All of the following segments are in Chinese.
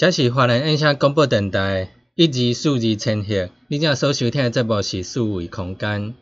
这是华人印象广播电台一二数字千赫，你正所收听的节目是数位空间，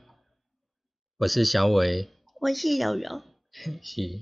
我是小伟，我是柔柔，是。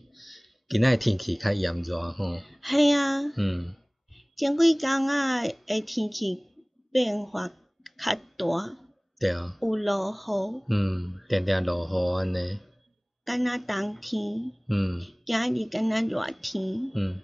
今仔天气较炎热吼，系啊，嗯，前几工啊，诶天气变化较大，对啊，有落雨，嗯，定定落雨安尼，敢若冬天，嗯。今日敢若热天，嗯，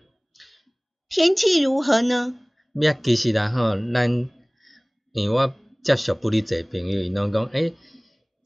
天气如何呢？呀，其实啦吼，咱因为我接触不哩侪朋友，因拢讲，诶、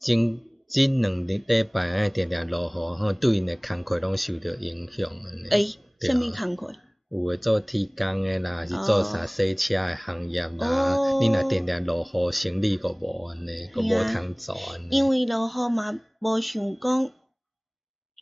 前即两日礼拜安尼定定落雨吼，对因的工课拢受到影响安尼。诶、对啊什物工课？有诶做铁工诶啦，是做啥洗车诶行业啦，哦你若定定落雨，生理阁无安尼，阁无通做安尼。因为落雨嘛，无想讲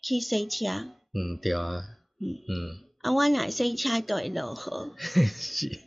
去洗车，嗯对啊，嗯嗯啊，我若洗车都会落雨。是，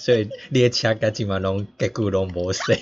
所以你诶车甲即嘛拢结果拢无洗。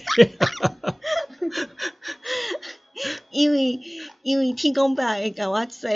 因为因为天公伯会甲我洗。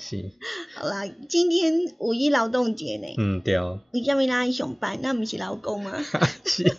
是，好啦，今天五一劳动节呢，嗯对哦，为虾米咱爱上班？咱毋是劳工吗？是，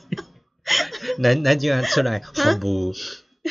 咱咱即样出来服务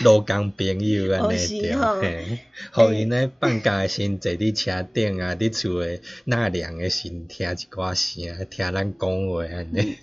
劳工朋友安哦尼对，嘿，互因咧放假诶时阵坐伫车顶啊，伫厝诶纳凉诶时阵听一寡声，听咱讲话安尼，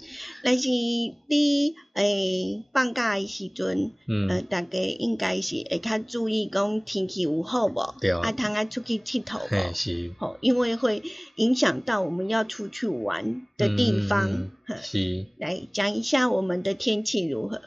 但是你诶放假诶时阵，呃，嗯，大家应该是会较注意讲天气有好无？对啊，通啊出去佚佗嘿无？是。吼，因为会影响到我们要出去玩的地方。嗯是，来讲一下我们的天气如何？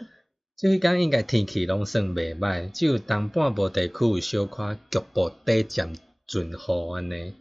即迄工应该天气拢算袂歹，只有东半部地区有小可局部短暂阵雨安尼，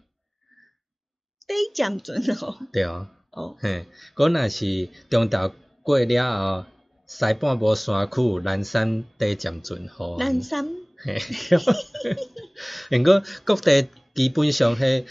短暂阵雨。对啊，哦，嘿，果若是中昼过了后，西半部山区有南山短暂阵雨，南山？嘿，对。毋过各地基本上迄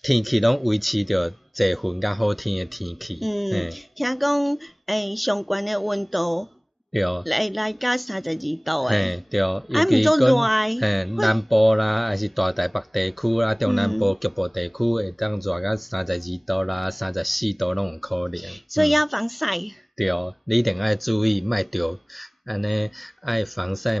天气拢维持着侪云甲好天诶天气，嗯嘿，听讲诶上悬的温度对。来来加三十二度诶。嘿，对，尤啊毋其做热讲，的嘿，南部啦，还是大台北地区啦，中南部局部地区会当热到三十二度啦、三十四度拢有可能。所以嗯要防晒。对，你一定爱注意，莫着安尼爱防晒，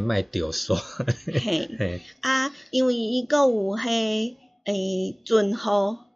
莫着霜。嘿，嘿，啊，因为伊阁有迄诶阵雨，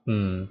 嗯，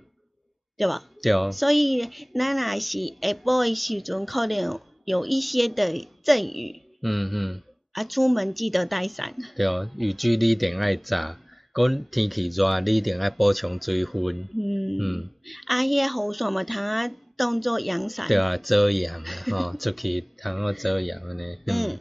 对吧？对，所以咱若是下晡诶时阵，可能有一些的阵雨，嗯嗯，啊，出门记得带伞。对，雨具你一定爱扎。讲天气热，你一定爱补充水分。嗯，嗯，啊，迄个雨伞嘛，通啊当做阳伞。对啊，遮阳啊，吼，出去通好遮阳安尼。嗯，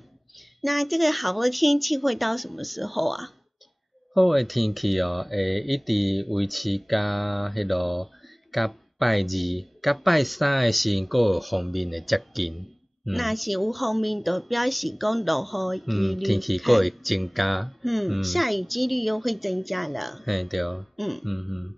那这个好的天气会到什么时候啊？好的天气哦，会一直维持甲迄落甲拜二、甲拜三诶时阵，佫有方面诶接近。嗯那是有方面就表示讲落雨的几嗯，率，天气佫会增加。嗯，嗯下雨几率又会增加了。嘿，对，嗯嗯，嗯，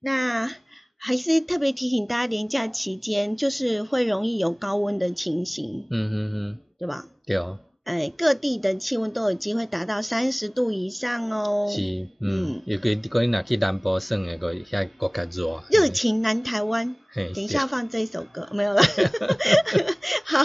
那还是特别提醒大家，连假期间就是会容易有高温的情形，嗯嗯嗯，对吧？对，哎，各地的气温都有机会达到三十度以上哦。是，嗯嗯，尤其讲你若去南部耍诶，个遐搁较热。热情南台湾，嘿，等一下放这首歌，没有了。好，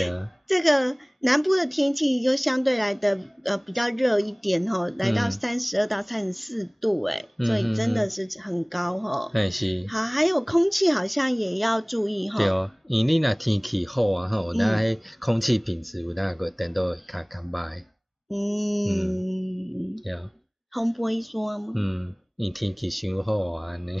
这个南部的天气就相对来的呃比较热一点哈，来到嗯三十二到三十四度哎、嗯所以真的嗯是很高哈。嘿是。好，还有空气好像也要注意哈。对，因为你若天气好啊吼，嗯咱迄空气品质有那个等到会较较歹，嗯，对啊，红不会说吗？嗯，因天气伤好啊安尼。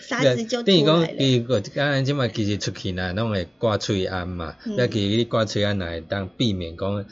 沙子就出来了。伊个咱即摆其实出去呐，拢会挂喙安嘛，嗯。那其实你挂喙安若会当避免讲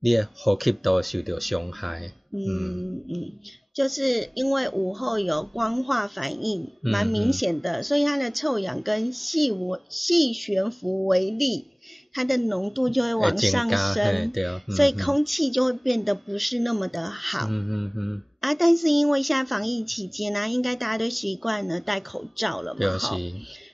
你诶呼吸道受到伤害。嗯嗯，就是因为午后有光化反应，嗯蛮明显的，所以它的臭氧跟细微细悬浮微粒，它的浓度就会往上升，对啊，嗯所以嗯空气就会变得不是那么的好。嗯嗯嗯，啊，但是因为现在防疫期间呢、应该大家都习惯了戴口罩了嘛，哈。，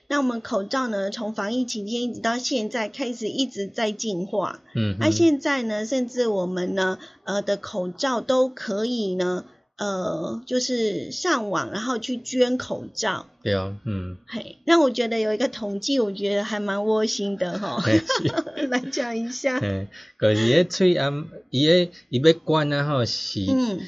那我们口罩呢，从防疫期间一直到现在开始一直在进化。嗯，那、嗯现在呢，甚至我们呢，呃的口罩都可以呢，呃，就是上网然后去捐口罩。对啊，嗯，嘿，那我觉得有一个统计，我觉得还蛮窝心的哈。来讲一下。嘿，可是迄喙暗，伊迄伊要管啊吼，是、嗯，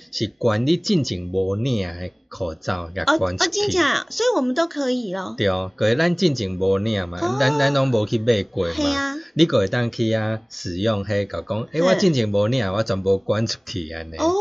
是管你进前无领诶口罩，甲哦哦。真假，所以我们都可以咯。对，可是咱进前无领嘛，哦咱咱拢无去买过嘛。啊，你个会当去啊使用迄个讲，诶、嘿我进前无领，我全部关出去安尼。哦，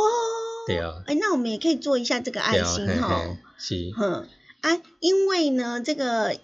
对啊，哎，那我们也可以做一下这个爱心哈。啊，是，嗯啊，因为呢，这个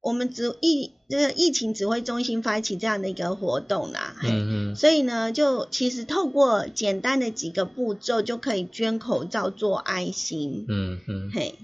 我们指疫这个疫情指挥中心发起这样的一个活动啦，嘿。嗯嗯，所以呢，就其实透过简单的几个步骤就可以捐口罩做爱心，嗯嗯，嘿。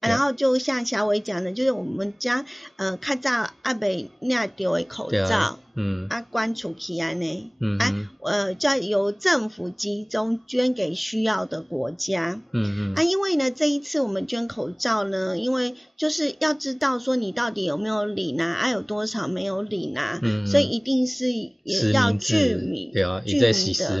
啊然后就像小伟讲的，就是我们将呃较早阿北领到的口罩啊，嗯。啊关出去安尼，啊嗯啊呃，叫由政府集中捐给需要的国家。嗯嗯，啊，因为呢，这一次我们捐口罩呢，因为就是要知道说你到底有没有领啊，啊有多少没有领啊，嗯所以一定是也要具名，对啊，伊具这是名的实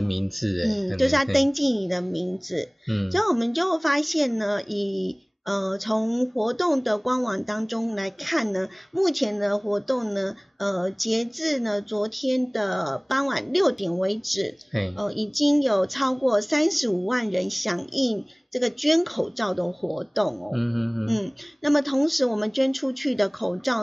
名字，嗯，就是要登记你的名字。嗯，所以我们就发现呢，以呃从活动的官网当中来看呢，目前的活动呢，呃截至呢昨天的傍晚六点为止，嘿，呃，已经有超过三十五万人响应这个捐口罩的活动哦。嗯嗯嗯，嗯，那么同时我们捐出去的口罩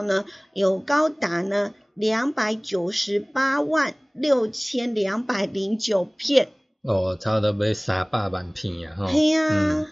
呢，有高达呢两百九十八万六千两百零九片。哦，差不多要三百万片啊，吼，嘿呀、啊，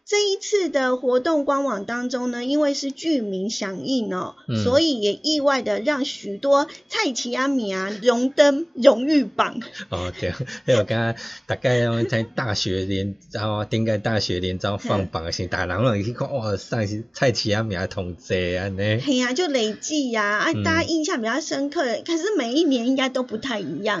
这一次的活动官网当中呢，因为是剧名响应哦，嗯所以也意外的让许多蔡奇阿米啊荣登荣誉榜。哦对，迄个敢大概在大学联招啊，顶个大学联招放榜时，大人拢去看，哇，上是蔡奇阿名同济安尼，嘿呀、就累计呀、啊，嗯大家印象比较深刻的，可是每一年应该都不太一样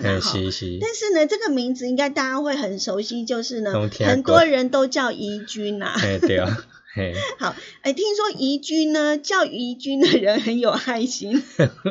啊。是是，但是呢，这个名字应该大家会很熟悉，就是呢很多人都叫怡君呐、嘿对啊，嘿，好，哎，听说怡君呢，叫怡君的人很有爱心，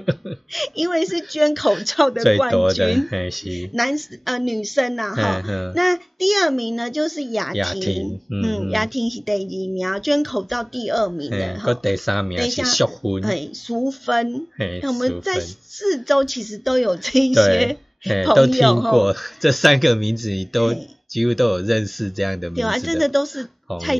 因为是捐口罩的冠军，嘿是，男呃女生呐、哈。那第二名呢就是雅雅婷婷，嗯雅婷是第二名，捐口罩第二名嘿的，个哈。第三名是淑芬，哎，淑芬，嘿，我们在四周其实都有这一些，嘿，朋都友听过这三个名字，你都嘿几乎都有认识这样的名字对啊，真的都是蔡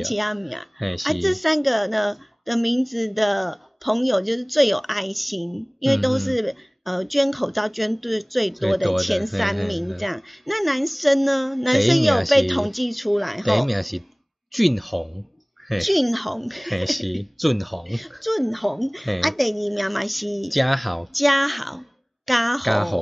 奇阿米啊。啊，这，三个呢的名字的朋友就是最有爱心，因为都是、呃捐口罩捐最最多的的前三嘿嘿嘿。名这样。那男生呢？男生也有被统计出来第一哈。名是俊宏，嘿，俊宏、嘿是俊宏，俊宏，啊，第二名嘛是嘉豪，嘉豪、嘉豪。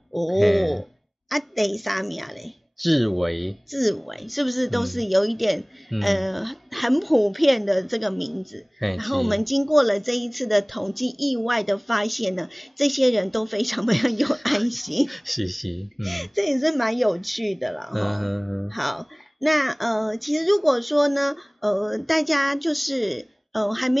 哦，啊，第三名嘞，志伟，志伟是不是都是有一点、嗯。呃很普遍的这个名字？嘿然后我们经过了这一次的统计，意外的发现呢，这些人都非常非常有爱心，是是，嗯。这也是蛮有趣的啦。嗯哈、嗯嗯，好，那呃，其实如果说呢，呃，大家就是呃还没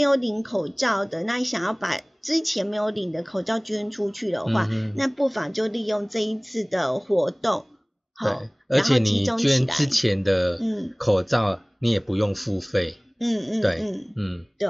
有领口罩的，那想要把之前没有领的口罩捐出去的话，嗯那不妨就利用这一次的活动，好对，，而且你捐之前的嗯口罩，你也不用付费，嗯嗯对嗯，嗯，对，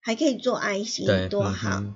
还可以做爱心，多好。哼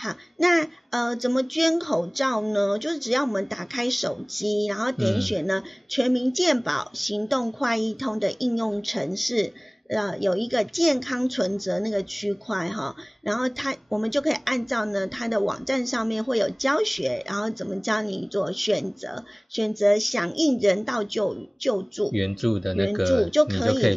好，那呃，怎么捐口罩呢？就是只要我们打开手机，然后点嗯选呢、全民健保行动快易通的应用程式，呃，有一个健康存折那个区块哈，然后它我们就可以按照呢它的网站上面会有教学，然后怎么教你做选择，选择响应人道救救助，援助的那援个，助就可以你就可以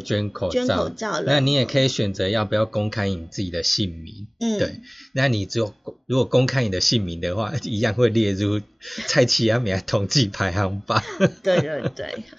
捐口捐罩，口罩了。那你也可以选择要不要公开你自己的姓名，嗯，对，那你只有如果公开你的姓名的话，一样会列入蔡奇亚米统计排行榜。对对对。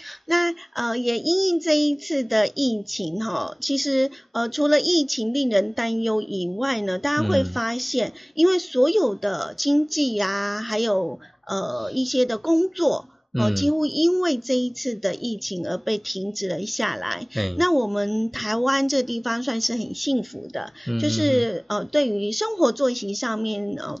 那呃，也因应这一次的疫情哈，其实呃，除了疫情令人担忧以外呢，大家会嗯发现，因为所有的经济啊，还有呃一些的工作哦、嗯几乎因为这一次的疫情而被停止了下来。嘿那我们台湾这个地方算是很幸福的，嗯就是呃对于生活作息上面呃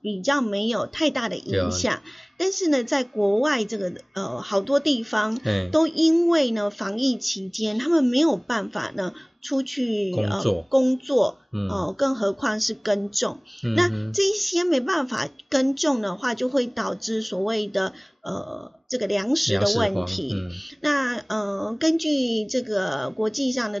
比较没有太大的影响。但是呢，在国外这个呃好多地方嘿都因为呢防疫期间，他们没有办法呢出去工作呃工作，嗯哦、更何况是耕种。嗯那这一些没办法耕种的话，就会导致所谓的呃这个粮食的问题。嗯那呃，根据这个国际上的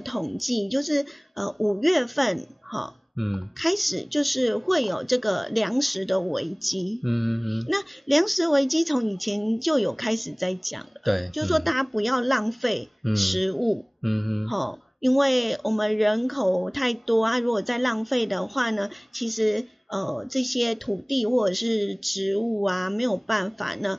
统计，就是呃五月份哈、嗯。开始就是会有这个粮食的危机。嗯嗯嗯，那粮食危机从以前就有开始在讲了，对，就是说嗯。大家不要浪费嗯食物，嗯。哼吼、因为我们人口太多啊，如果再浪费的话呢，其实呃这些土地或者是植物啊没有办法呢，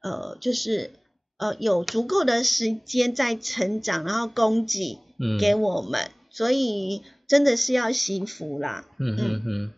呃就是呃有足够的时间在成长，然后供给嗯。给我们，所以真的是要幸福啦。嗯嗯嗯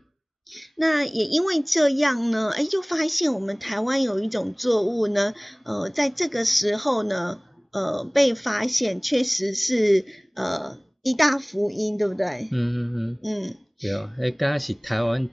那也因为这样呢，哎，就发现我们台湾有一种作物呢，呃，在这个时候呢，呃，被发现确实是呃一大福音，对不对？嗯嗯嗯，嗯，对，迄敢是台湾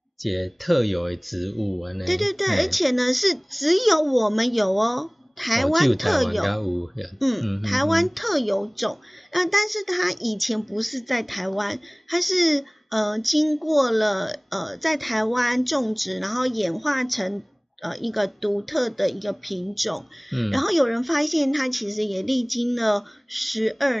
一个特有的植物啊。对对对，而且呢是只有我们有哦，台湾特有。嗯，台嗯湾特有种，那、但是它以前不是在台湾，它是呃经过了呃在台湾种植，然后演化成呃一个独特的一个品种，嗯，然后有人发现它其实也历经了十二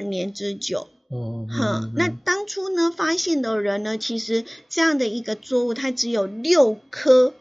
年之久。哦，哼、嗯那当初呢发现的人呢，其实这样的一个作物，它只有六颗、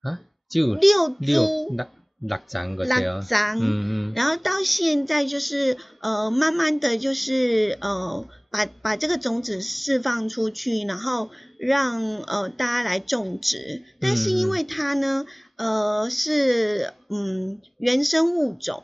啊，就六六株、六六张个对啊，六张，嗯嗯然后到现在就是呃，慢慢的就是呃，把把这个种子释放出去，然后让呃大家来种植。但是因为它呢，呃是嗯原生物种，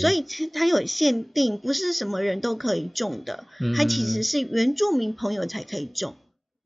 所以它有限定，不是什么人都可以种的。嗯它其实是原住民朋友才可以种。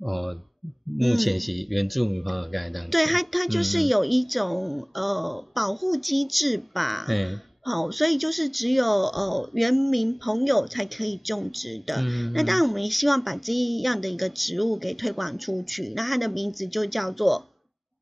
哦，目前是原住民朋友盖当嗯对它，它就是嗯有一种呃保护机制吧。嗯，好，所以就是只有呃原民朋友才可以种植的。嗯那当然，我们也希望把这样的一个植物给推广出去。那它的名字就叫做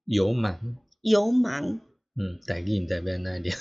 油芒，油芒，嗯，台语毋知要安怎念，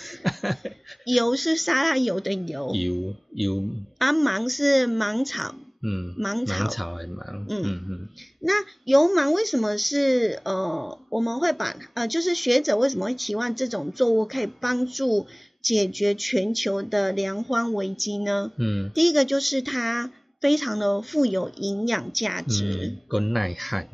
油是沙拉油的油，油油，啊芒是芒草。嗯，芒草。芒草的芒，嗯。嗯嗯。那油芒为什么是呃我们会把呃就是学者为什么会期望这种作物可以帮助解决全球的粮荒危机呢？嗯。第一个就是它非常的富有营养价值。嗯，够耐旱，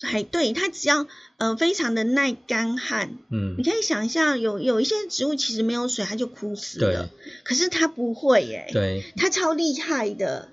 还对，它只要呃非常的耐干旱，嗯。你，可以想象有有一些植物其实没有水它就枯死对。了，可是它不会耶，对，它超厉害的，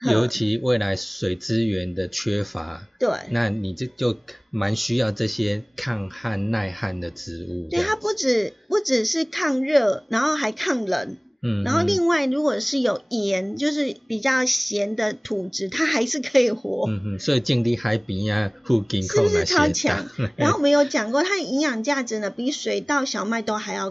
尤嗯其未来水资源的缺乏，对。那你这就蛮需要这些抗旱耐旱的植物这对，它不止不只是抗热，然后还抗冷，嗯，然后嗯另外如果是有盐，就是比较咸的土质，它还是可以活。嗯嗯，所以种伫海边啊附近是不是超强？然后我们有讲过，它的营养价值呢，比水稻、小麦都还要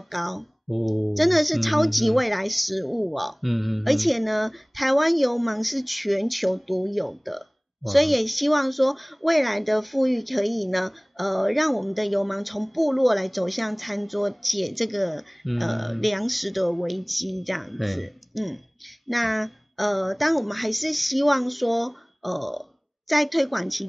高，哦，真的是超级嗯未来食物哦。嗯嗯，嗯。而且呢，台湾油芒是全球独有的，所以也希望说未来的富裕可以呢，呃，让我们的油芒从部落来走向餐桌，解这个呃嗯粮食的危机这样子。嗯，那呃，当然我们还是希望说，呃，在推广期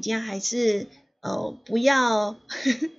间还是呃不要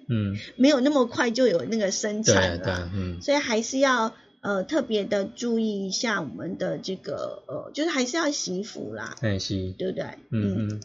嗯，没有那么快就有那个生产了嗯所以还是要呃特别的注意一下我们的这个呃，就是还是要惜福啦，哎是，对不对？嗯嗯。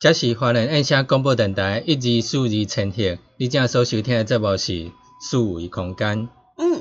这是华人印象广播电台一二四二千赫，你正所收听的节目是四维空间。嗯，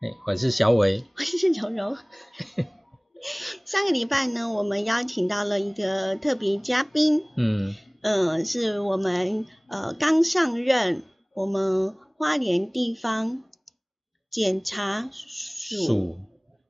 哎，我是小伟。我是柔柔。上个礼拜呢，我们邀请到了一个特别嘉宾。嗯呃，是我们呃刚上任我们花莲地方检察署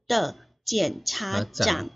的检察察长长。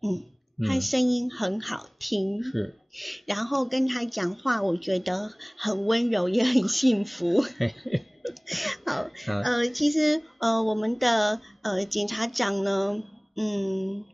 嗯，他嗯声音很好听，是，然后跟他讲话，我觉得很温柔，也很幸福。好，呃，其实呃，我们的呃检察长呢，嗯，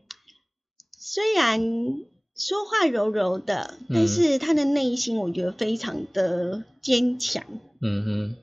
虽然说话柔柔的，但嗯。是他的内心我觉得非常的坚强，嗯哼，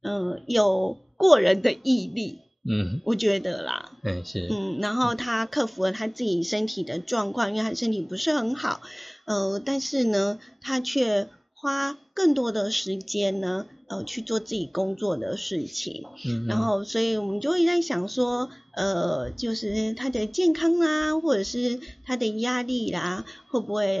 嗯、有过人的毅力，嗯，我觉得啦，哎是，嗯，然后他克服了他自己身体的状况，因为他身体不是很好，呃，但是呢，他却花更多的时间呢，呃，去做自己工作的事情。嗯哼，然后，所以我们就会在想说，呃，就是他的健康啦，或者是他的压力啦，会不会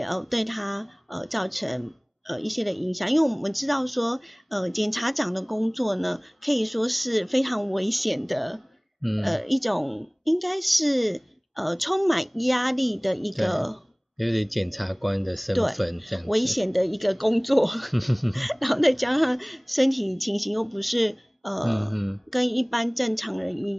呃对他呃造成呃一些的影响？因为我们知道说，呃，检察长的工作呢，可以说是非常危险的，嗯，呃，一种应该是呃充满压力的一个有点检察官的身份这样子，危险的一个工作，然后再加上身体情形又不是呃。嗯，跟一般正常人一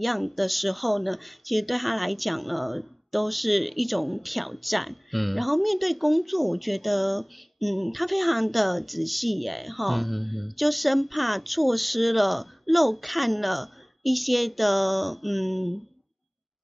样的时候呢，其实对他来讲呢，都是一种挑战。嗯，然后面对工作，我觉得，嗯，他非常的仔细耶，哈、嗯哼哼，就生怕错失了、漏看了一些的，嗯，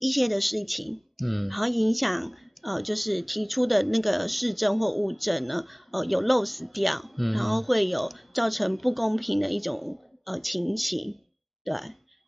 一些的事情，嗯然后影响。呃，就是提出的那个市政或物证呢，呃，有漏死掉，嗯然后会有造成不公平的一种呃情形，对，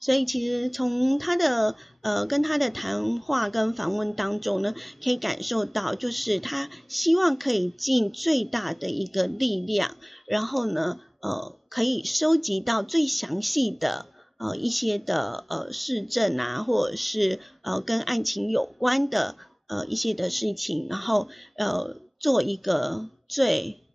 所以其实从他的呃跟他的谈话跟访问当中呢，可以感受到，就是他希望可以尽最大的一个力量，然后呢，呃，可以收集到最详细的。呃，一些的呃市政啊，或者是呃跟案情有关的呃一些的事情，然后呃做一个最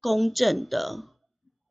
公正的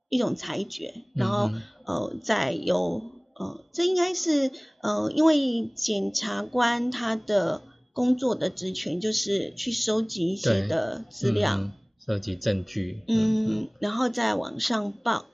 一种裁决，然后、嗯呃再由呃这应该是呃因为检察官他的工作的职权就是去收集一些的资料，收集证据，嗯，然后再往上报，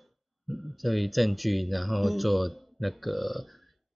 收集证据，然后嗯。做那个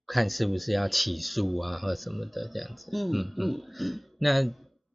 看是不是要起诉啊或什么的这样子，嗯嗯嗯嗯那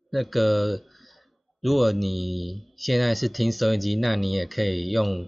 那个，如果你现在是听收音机，那你也可以用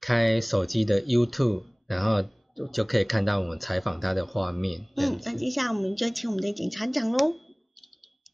开手机的 YouTube，然后就就可以看到我们采访他的画面。嗯，那接下来我们就请我们的检察长喽。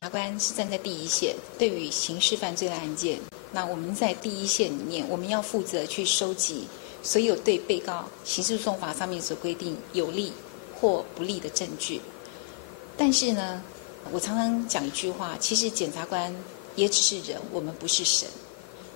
法官是站在第一线，对于刑事犯罪的案件，那我们在第一线里面，我们要负责去收集所有对被告刑事诉讼法上面所规定有利或不利的证据。但是呢，我常常讲一句话，其实检察官也只是人，我们不是神。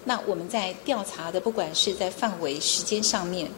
那我们在调查的，不管是在范围、时间上面，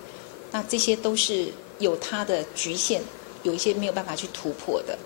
那这些都是有它的局限，有一些没有办法去突破的。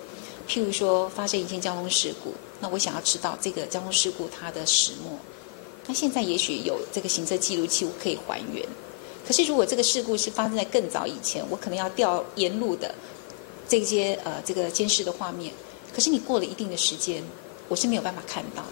譬如说发生一件交通事故，那我想要知道这个交通事故它的始末。那现在也许有这个行车记录器，我可以还原。可是如果这个事故是发生在更早以前，我可能要调沿路的这些呃这个监视的画面。可是你过了一定的时间，我是没有办法看到的。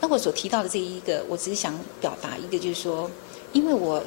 那我所提到的这一个，我只是想表达一个，就是说，因为我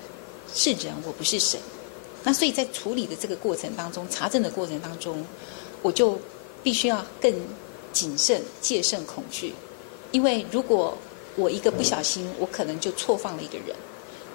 是人，我不是神。那所以在处理的这个过程当中，查证的过程当中，我就必须要更谨慎、戒慎恐惧，因为如果我一个不小心，我可能就错放了一个人，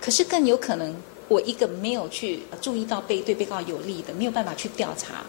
可是更有可能我一个没有去注意到被对被告有利的，没有办法去调查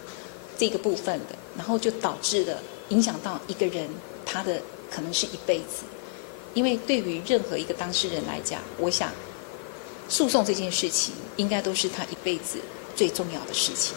这个部分的，然后就导致了影响到一个人他的可能是一辈子，因为对于任何一个当事人来讲，我想诉讼这件事情应该都是他一辈子最重要的事情。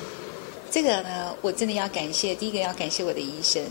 这个呢，我真的要感谢，第一个要感谢我的医生。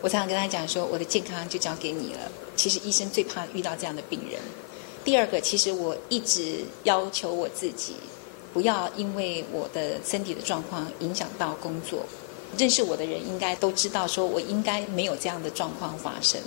我常常跟他讲说，我的健康就交给你了。其实医生最怕遇到这样的病人。第二个，其实我一直要求我自己，不要因为我的身体的状况影响到工作。认识我的人应该都知道，说我应该没有这样的状况发生。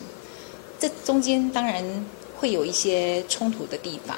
这中间当然会有一些冲突的地方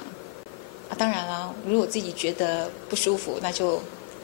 啊。当然了，如果自己觉得不舒服，那就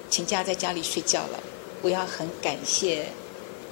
请假在家里睡觉了。我要很感谢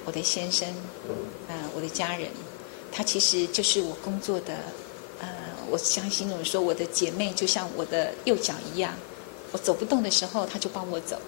我的先生，啊，我的家人，他其实就是我工作的，我相信我说我的姐妹就像我的右脚一样，我走不动的时候，她就帮我走。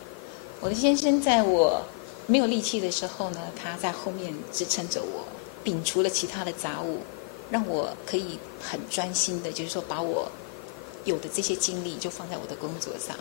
我的先生在我没有力气的时候呢，他在后面支撑着我，摒除了其他的杂物，让我可以很专心的，就是说把我有的这些精力就放在我的工作上，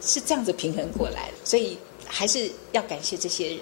是这样子平衡过来。所以还是要感谢这些人，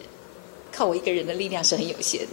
靠我一个人的力量是很有限的。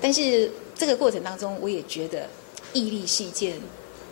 但是这个过程当中，我也觉得毅力是一件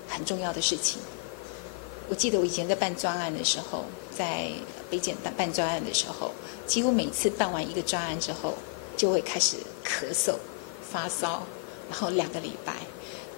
很重要的事情。我记得我以前在办专案的时候，在北检办办专案的时候，几乎每次办完一个专案之后，就会开始咳嗽、发烧，然后两个礼拜，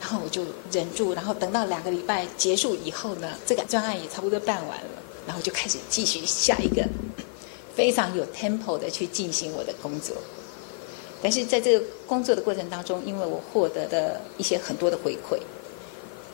然后我就忍住，然后等到两个礼拜结束以后呢，这个专案也差不多办完了，然后就开始继续下一个非常有 tempo 的去进行我的工作。但是在这个工作的过程当中，因为我获得的一些很多的回馈，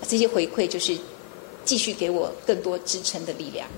这些回馈就是继续给我更多支撑的力量。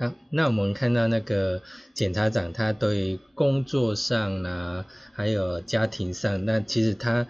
好，那我们看到那个检察长，他对工作上呢，还有家庭上，那其实他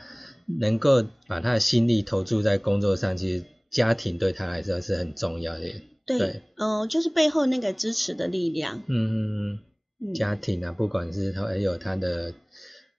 能够把他的心力投注在工作上，其实家庭对他来说是很重要的。对，嗯、就是背后那个支持的力量。嗯，嗯，家庭啊，不管是他还有他的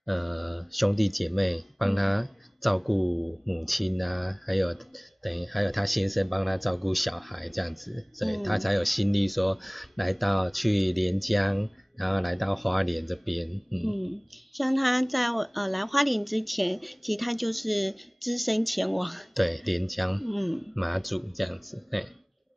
呃兄弟姐妹帮他照顾母亲啊，还有等于还有他先生帮他照顾小孩这样子，所以嗯。他才有心力说来到去连江，然后来到花莲这边，嗯。嗯，像他在呃来花莲之前，其实他就是只身前往，对，连江嗯，马祖这样子，哎，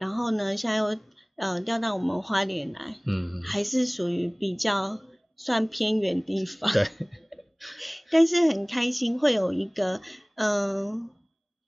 然后呢，现在又呃调到我们花莲来，嗯，还是属于比较算偏远地方，对，但是很开心会有一个嗯、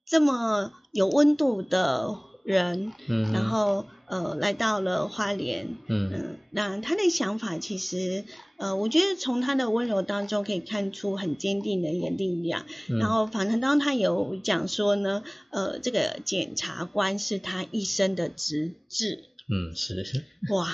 这么有温度的人，嗯，然后呃来到了花莲，嗯嗯，那他的想法其实，呃，我觉得从他的温柔当中可以看出很坚定的一个力量。嗯然后访谈当中他有讲说呢，呃，这个检察官是他一生的职志，嗯是，哇，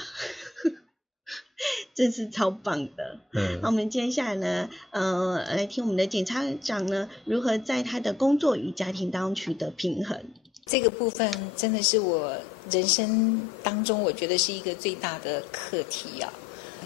真是超棒的。嗯那我嗯们接下来呢，呃，来听我们的检察长呢如何在他的工作与家庭当中取得平衡。这个部分真的是我人生当中，我觉得是一个最大的课题啊。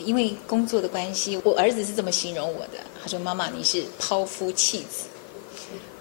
因为工作的关系，我儿子是这么形容我的，他说：“妈妈，你是抛夫弃子。”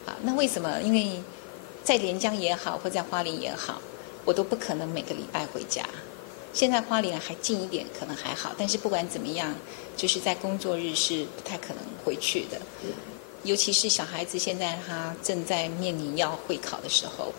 啊，那为什么？因为在连江也好，或在花莲也好，我都不可能每个礼拜回家。现在花莲还近一点，可能还好，但是不管怎么样，就是在工作日是不太可能回去的。尤其是小孩子现在他正在面临要会考的时候，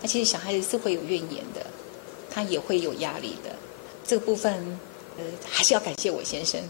那其实小孩子是会有怨言的，他也会有压力的。这个部分，呃，还是要感谢我先生，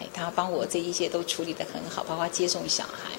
哎，他帮我这一些都处理得很好，包括接送小孩，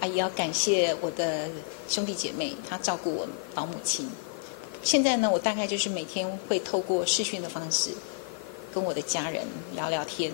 啊，也要感谢我的兄弟姐妹，他照顾我老母亲。现在呢，我大概就是每天会透过视讯的方式，跟我的家人聊聊天，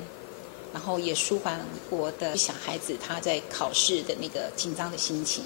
然后也舒缓我的小孩子他在考试的那个紧张的心情。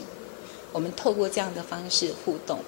我们透过这样的方式互动。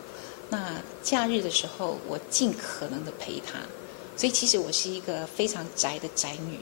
那假日的时候，我尽可能的陪他。所以其实我是一个非常宅的宅女。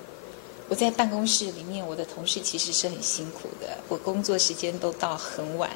我在办公室里面，我的同事其实是很辛苦的。我工作时间都到很晚，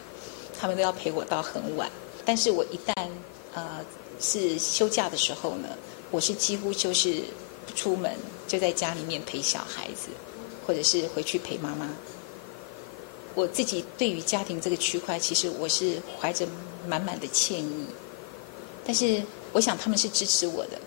他们都要陪我到很晚。但是我一旦呃是休假的时候呢，我是几乎就是不出门，就在家里面陪小孩子，或者是回去陪妈妈。我自己对于家庭这个区块，其实我是怀着满满的歉意，但是我想他们是支持我的，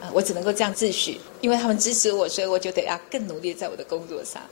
啊，我只能够这样自诩，因为他们支持我，所以我就得要更努力在我的工作上。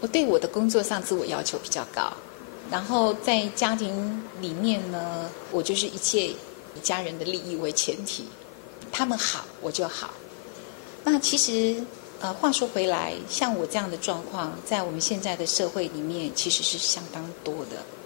我对我的工作上自我要求比较高，然后在家庭里面呢，我就是一切以家人的利益为前提，他们好我就好。那其实呃，话说回来，像我这样的状况，在我们现在的社会里面，其实是相当多的。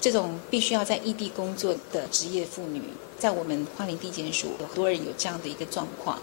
这种必须要在异地工作的职业妇女，在我们花莲地检署，有很多人有这样的一个状况。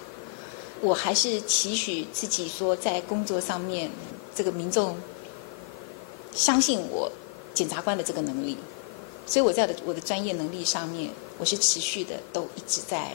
我还是期许自己说，在工作上面，这个民众相信我检察官的这个能力，所以我在我的专业能力上面，我是持续的都一直在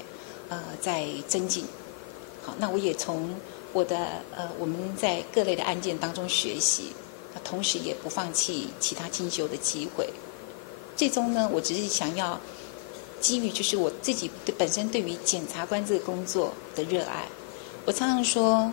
呃在增进。好，那我也从我的呃我们在各类的案件当中学习，同时也不放弃其他进修的机会。最终呢，我只是想要基于就是我自己本身对于检察官这个工作的热爱。我常常说，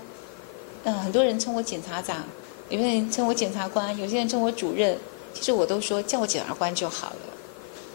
嗯，很多人称我检察长，有些人称我检察官，有些人称我主任。其实我都说叫我检察官就好了，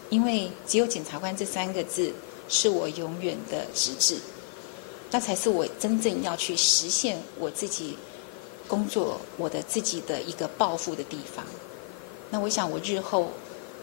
因为只有检察官这三个字是我永远的职志，那才是我真正要去实现我自己工作、我的自己的一个抱负的地方。那我想我日后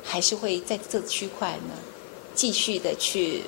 还是会在这区块呢，继续的去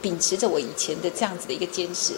秉持着我以前的这样子的一个坚持。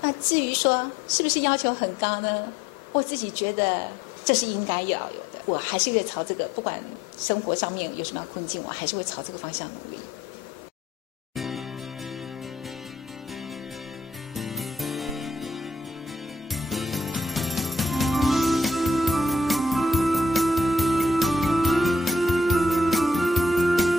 那至于说是不是要求很高呢？我自己觉得这是应该要有的。我还是会朝这个，不管生活上面有什么样困境，我还是会朝这个方向努力。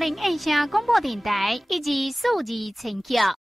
林印象广播电台以及数字陈桥。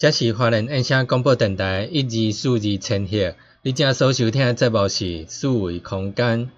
这是华人音响广播电台一二四二千赫，你正所收听的节目是数位空间，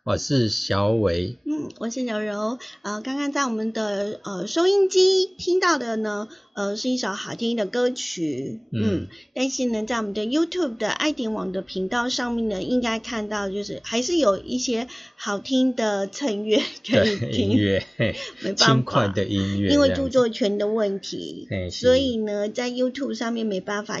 我是小伟。嗯，我是柔柔。呃，刚刚在我们的呃收音机听到的呢，呃，是一首好听的歌曲。嗯嗯，但是呢，在我们的 YouTube 的爱点网的频道上面呢，应该看到就是还是有一些好听的衬乐可以，听。音乐，嘿没办法，的音乐，因为著作权的问题嘿，所以呢，在 YouTube 上面没办法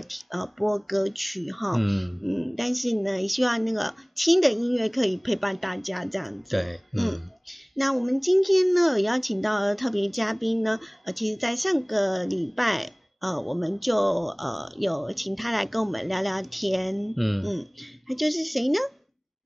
听呃播歌曲哈。嗯，嗯，但是呢，也希望那个轻的音乐可以陪伴大家这样子。对，嗯，那我们今天呢，有邀请到的特别嘉宾呢，呃，其实在上个礼拜，呃，我们就呃有请他来跟我们聊聊天。嗯。嗯，他就是谁呢？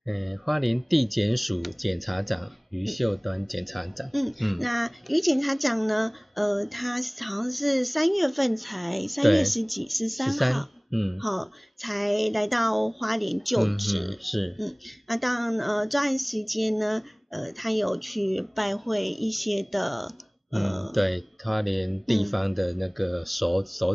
诶，花莲地检署检察长于秀端检察长，嗯。嗯。那于检察长呢，呃，他好像是三月份才三月十几十三号，，嗯，好、才来到花莲就嗯职。嗯是，嗯那当然，呃，这段时间呢，呃，他有去拜会一些的，呃，嗯，对，他连地方的那个首首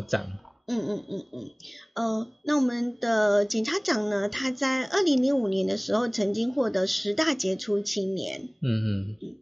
长，嗯嗯嗯嗯，呃，那我们的检察长呢，他在二零零五年的时候曾经获得十大杰出青年，嗯嗯。嗯，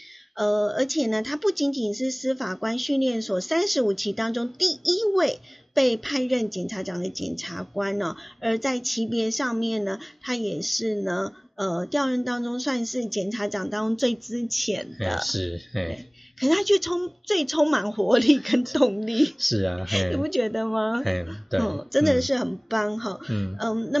呃，而且呢，他不仅仅是司法官训练所三十五期当中第一位被派任检察长的检察官呢、而在级别上面呢，他也是呢，呃，调任当中算是检察长当中最资浅嘿的，是，嘿，可是他却充最充满活力跟动力，是啊，你，不觉得吗？嘿，对嗯，，真的是很棒哈。嗯，嗯，那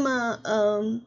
么嗯，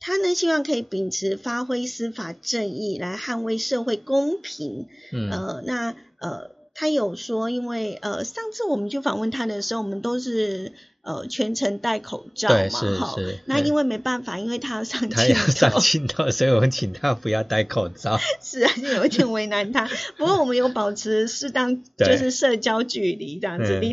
他呢希望可以秉持发挥司法正义来捍卫社会公平。嗯嗯，呃，那呃，他有说，因为呃，上次我们去访问他的时候，我们都是呃全程戴口罩嘛，哈那因为没办法，因为他要上他要镜上，镜头，所以我请他不要戴口罩，是啊，就有一点为难他。不过我们有保持适当 就是社交距离这样子，嗯离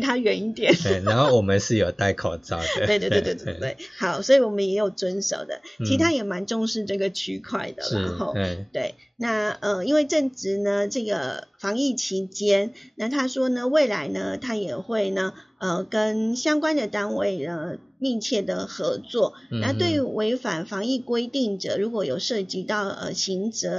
他远一点。对，然后我们是有戴口罩的，对对对对对对，好，所以我们也有遵守的。其实他嗯也蛮重视这个区块的是啦，哈。，嗯对，那呃，因为正值呢这个防疫期间，那他说呢，未来呢，他也会呢，呃，跟相关的单位呢密切的合作。那对于嗯违反防疫规定者，如果有涉及到呃刑责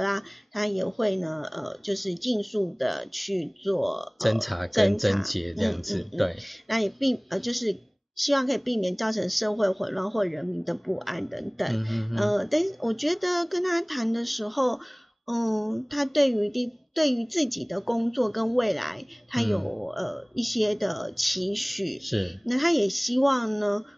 啊，他也会呢，呃，就是尽速的去做、呃、侦查跟侦结这样子对，那也避呃就是希望可以避免造成社会混乱或人民的不安等等。呃，但是我觉得跟他谈的时候，嗯，他对于第对于自己的工作跟未来，他有、呃一些的期许。是，那他也希望呢，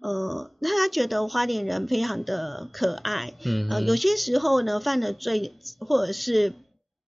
呃，那他觉得花莲人非常的可爱，呃，嗯呃有些时候呢犯了罪，或者是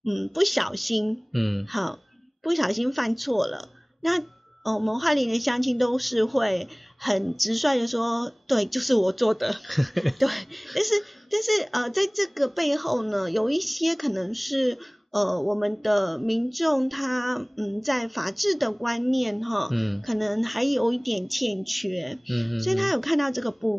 嗯不小心，嗯。好，不小心犯错了，那呃，我们花莲的乡亲都是会很直率的说，对，就是我做的，对，但是但是呃，在这个背后呢，有一些可能是呃我们的民众他嗯在法治的观念哈，嗯。可能还有一点欠缺，嗯嗯，所以他有看到这个部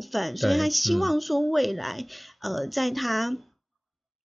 分，所以他希嗯。望说未来，呃，在他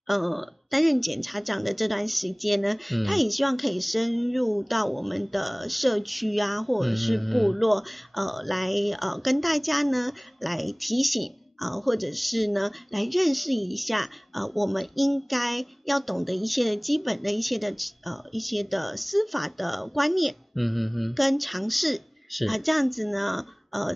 呃担任检察长的这段时间呢，嗯。他也希望可以深入到我们的社区啊，或者是嗯嗯嗯。部落，呃，来呃跟大家呢来提醒。啊、或者是呢，来认识一下，呃，我们应该要懂得一些的基本的一些的呃一些的司法的观念嗯嗯嗯，跟常识，是啊，这样子呢，呃，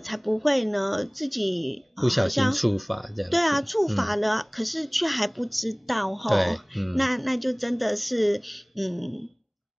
才不会呢自己、呃不小心触法这样，对啊，触法嗯了，可是却还不知道哈。那那就真的是嗯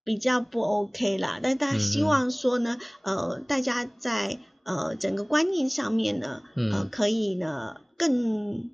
比较不 OK 啦。但大家希望说呢，呃，大家在呃整个观念上面呢，呃嗯，可以呢更。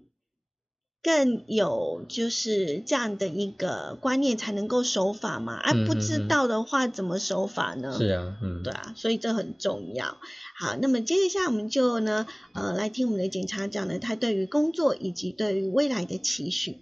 更有就是这样的一个观念，才能够守法嘛。啊，不知道的话怎么守法呢？是啊，嗯，对啊，所以这很重要。好，那么接下来我们就呢，呃，来听我们的检察长呢，他对于工作以及对于未来的期许。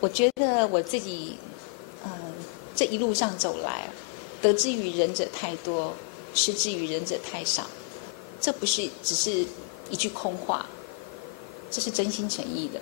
我觉得我自己，嗯，这一路上走来，得之于人者太多，失之于人者太少。这不是只是一句空话，这是真心诚意的。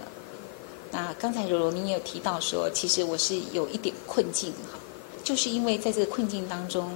那刚才柔柔您也有提到说，其实我是有一点困境哈，就是因为在这个困境当中，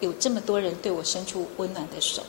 有这么多人对我伸出温暖的手，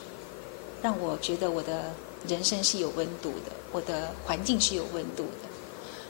让我觉得我的人生是有温度的，我的环境是有温度的。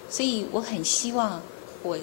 所以我很希望我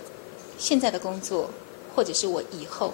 现在的工作，或者是我以后，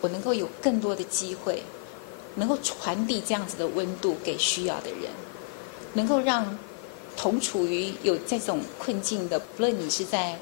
我能够有更多的机会，能够传递这样子的温度给需要的人，能够让同处于有这种困境的，不论你是在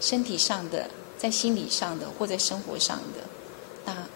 身体上的、在心理上的，或在生活上的，那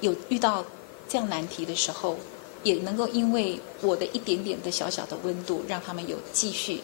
有遇到这样难题的时候，也能够因为我的一点点的小小的温度，让他们有继续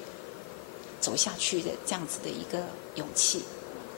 走下去的这样子的一个勇气，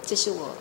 这是我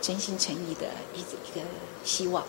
真心诚意的一一个希望。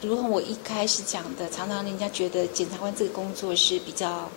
如同我一开始讲的，常常人家觉得检察官这个工作是比较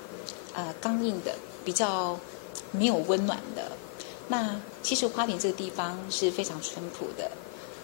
呃刚硬的，比较没有温暖的。那其实花莲这个地方是非常淳朴的。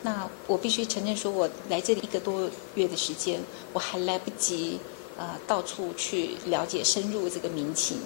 那我必须承认，说我来这里一个多月的时间，我还来不及呃到处去了解深入这个民情。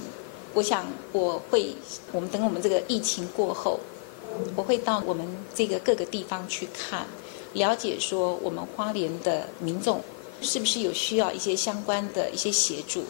我想我会，我们等我们这个疫情过后，我会到我们这个各个地方去看，了解说我们花莲的民众是不是有需要一些相关的一些协助，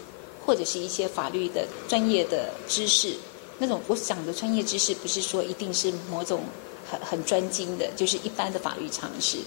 或者是一些法律的专业的知识。那种我讲的专业知识，不是说一定是某种。很很专精的，就是一般的法律常识，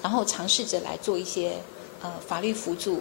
然后尝试着来做一些呃法律辅助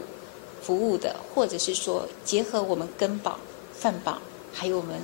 服务的，或者是说结合我们根保、范保，还有我们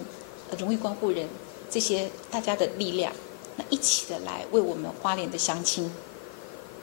荣誉关护人这些大家的力量，那一起的来为我们花莲的乡亲，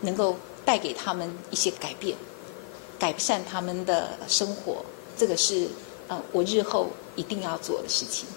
能够带给他们一些改变，改善他们的生活，这个是呃我日后一定要做的事情。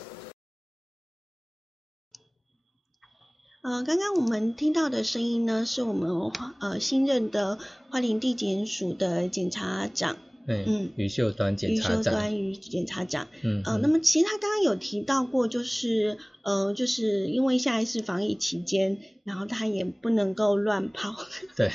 呃，刚刚我们听到的声音呢，是我们呃新任的花莲地检署的检察长，嗯，余秀端检察长，余秀端余检察长，嗯，呃，那么其实他刚刚有提到过，就是呃，就是因为下一次防疫期间，然后他也不能够乱跑，对，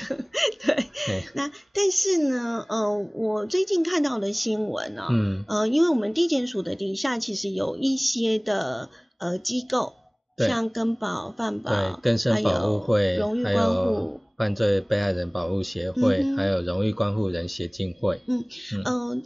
对，那但是呢，呃，我最近看到的新闻啊，嗯，呃，因为我们地检署的底下其实有一些的呃机构。像根保、范保，对，根生保护会，荣誉关护，犯罪被害人保护协会，还有荣誉关护人协进会。嗯嗯，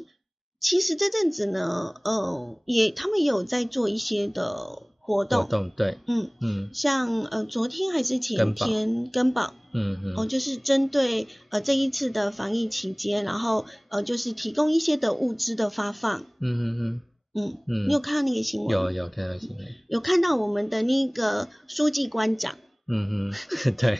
其实这阵子呢，呃，也他们也有在做一些的活动。活动对，嗯嗯，像呃昨天还是前天根保，嗯嗯，哦，就是针对呃这一次的防疫期间，然后呃就是提供一些的物资的发放。嗯嗯嗯。嗯嗯，你有看到那个新闻？有有看到新闻，有看到我们的那个书记官长。嗯嗯，对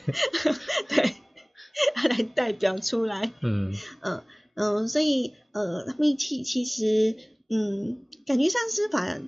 对，他来代表出来。嗯嗯嗯，所以呃，他们其其实嗯，感觉上司法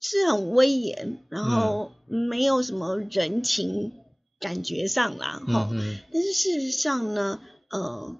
是很威严，然后没有什么人情感觉上啦哈。但是事实上呢，呃，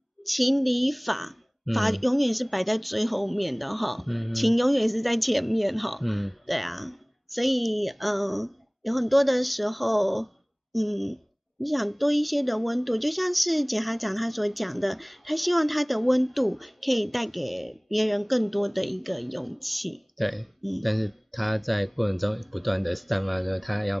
情理法。法永远是摆在最后面的哈，情永远是在前面哈。嗯，对啊，所以嗯，有很多的时候，嗯，你想多一些的温度，就像是检察长他所讲的，他希望他的温度可以带给别人更多的一个勇气。对，嗯，但是他在过程中不断的散发着，他要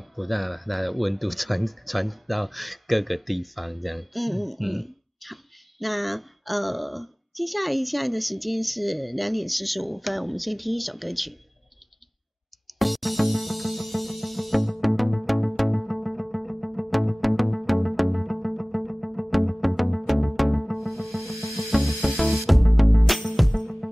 不断把他的温度 传传到各个地方，这样。嗯嗯嗯，好，那呃。接下来，现在的时间是两点四十五分，我们先听一首歌曲。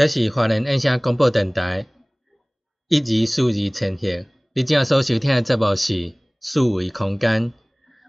这是华人音响广播电台一级数字呈现。你今仔所收听的节目是数维空间，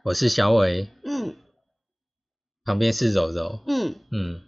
我是小伟，嗯旁边是柔柔。嗯，嗯，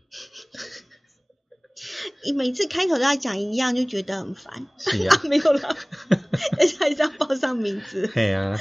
你每次开头都要讲一样，就觉得很烦。是啊，没有了，而且还是要报上名字。对啊。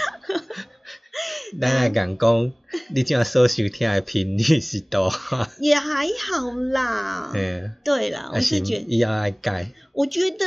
咱来讲讲，你今仔所收听的频率是多？也还好啦。嘿，对啦，我还是是觉得，以后爱改。我觉得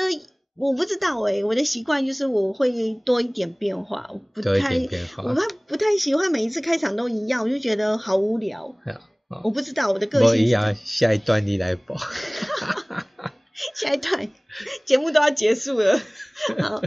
我不知道诶、我的习惯就是我会多一点变化，我不太我不不太喜欢每一次开场都一样，我就觉得好无聊。好我不知道我的个性是后下一段你来播。下一段节目都要结束了。好，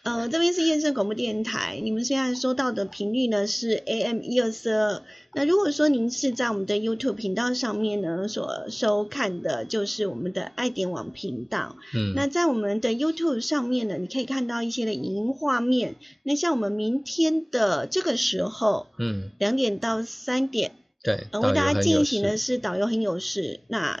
呃，这边是燕声广播电台，你们现在收到的频率呢是 AM 一二四二。那如果说您是在我们的 YouTube 频道上面呢所收看的，就是我们的爱点网频道。嗯，那在我们的 YouTube 上面呢，你可以看到一些的影音画面。那像我们明天的这个时候，嗯，两点到三点，对，呃，为大家进行的是导游很有事。那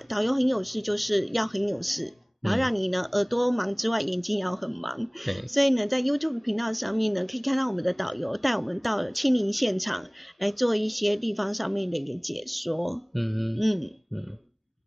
导游很有事就是要很有事，然后嗯让你呢耳朵忙之外，眼睛也要很忙。对所以呢，在 YouTube 频道上面呢，可以看到我们的导游带我们到了亲临现场来做一些地方上面的一个解说。嗯嗯嗯，嗯，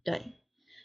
对。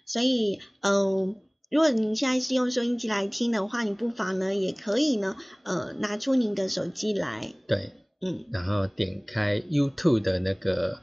所以，嗯、如果您现在是用收音机来听的话，你不妨呢也可以呢，呃，拿出您的手机来，对，嗯然后点开 YouTube 的那个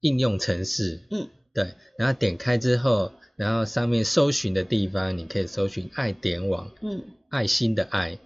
应用程式，嗯，对，然后点开之后，然后上面搜寻的地方，你可以搜寻爱点网，嗯爱心的爱，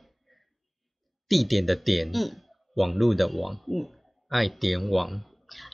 地点的点，嗯网络的网，嗯，爱点网，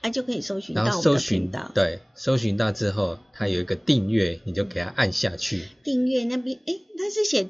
啊就可以搜寻到搜寻频道。对，搜寻到之后，它有一个订阅，你就给它按下去。订阅那边，诶，它是写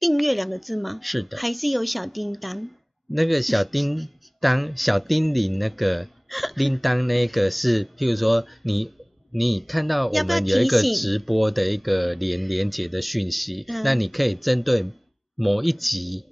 订阅两个字吗？是的，还是有小叮当？那个小叮当、小叮铃那个 铃铛那个是，譬如说你你看到我们有一个直播的一个连连接的讯息，嗯。那你可以针对某一集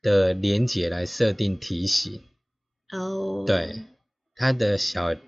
的连接来设定提醒。哦，对，它的小铃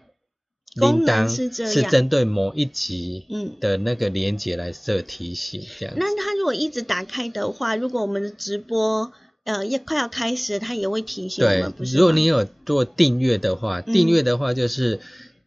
铛是针对某一集嗯。的那个连接来设提醒，这样子。那它如果一直打开的话，如果我们的直播呃也快要开始，它也会提醒我对们，不，是如果你有做订阅的话，嗯。订阅的话就是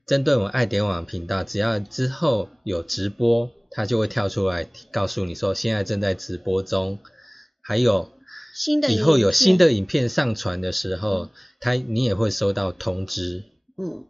针对我们爱点网频道，只要之后有直播，它就会跳出来告诉你说现在正在直播中，还有新的以后有新的影片上传的时候，它你也会收到通知。嗯，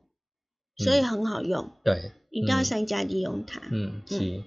所以很好用，对，一定要嗯善加利用它。嗯是，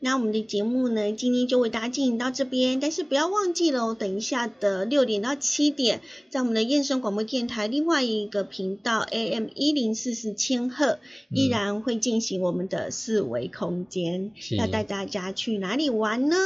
那我们的节目呢，今天就为大家进行到这边，但是不要忘记了哦，等一下的六点到七点，在我们的燕声广播电台另外一个频道 AM 一零四四千赫，依然会进行我们的四维空间，是。要带大家去哪里玩呢？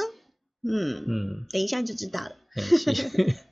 嗯，嗯，等一下就知道了。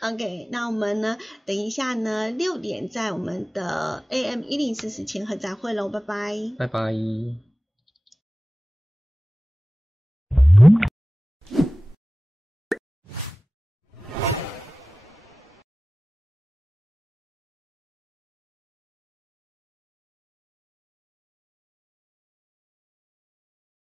OK，那我们呢，等一下呢，六点在我们的 AM 一零四四千和再会喽，拜拜。拜拜。